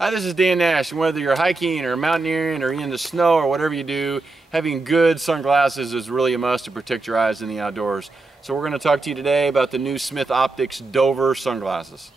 Hi, this is Dan Nash, and whether you're hiking or mountaineering or in the snow or whatever you do, having good sunglasses is really a must to protect your eyes in the outdoors. So we're going to talk to you today about the new Smith Optics Dover sunglasses.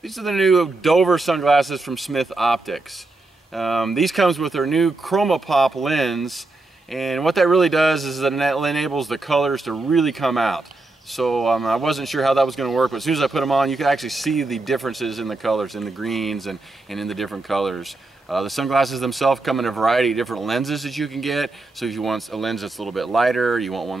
These are the new Dover sunglasses from Smith Optics. Um, these comes with their new Chroma Pop lens and what that really does is that it enables the colors to really come out. So um, I wasn't sure how that was going to work, but as soon as I put them on, you can actually see the differences in the colors, in the greens and, and in the different colors. Uh, the sunglasses themselves come in a variety of different lenses that you can get. So if you want a lens that's a little bit lighter, you want one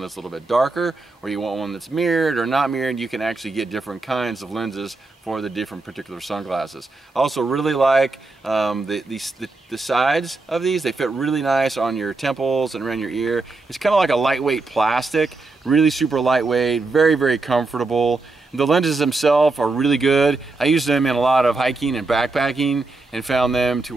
that's a little bit darker, or you want one that's mirrored or not mirrored, you can actually get different kinds of lenses for the different particular sunglasses. I also really like um, the, the, the, sides of these. They fit really nice on your temples and around your ear. It's kind of like a lightweight plastic, really super lightweight, very, very comfortable. The lenses themselves are really good. I use them in a lot of hiking and backpacking and found them to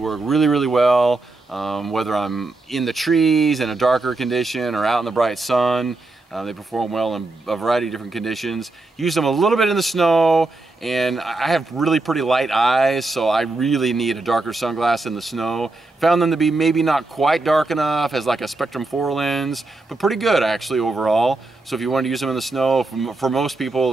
work really, really well. Um, whether I'm in the trees in a darker condition or out in the bright sun. Uh, they perform well in a variety of different conditions. Use them a little bit in the snow and I have really pretty light eyes so I really need a darker sunglass in the snow. Found them to be maybe not quite dark enough as like a Spectrum 4 lens but pretty good actually overall. So if you want to use them in the snow for, for most people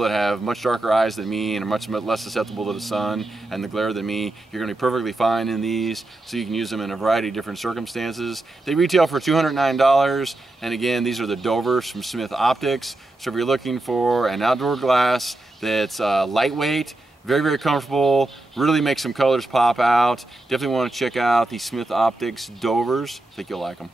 that have much darker eyes than me and are much less susceptible to the sun and the glare than me you're going to be perfectly fine in these so you can use them in a variety of different circumstances. They retail for $209 and again these are the Dovers from Smith Optics so if you're looking for an outdoor glass that's uh, lightweight, very, very comfortable, really makes some colors pop out. Definitely want to check out the Smith Optics Dovers. I think you'll like them.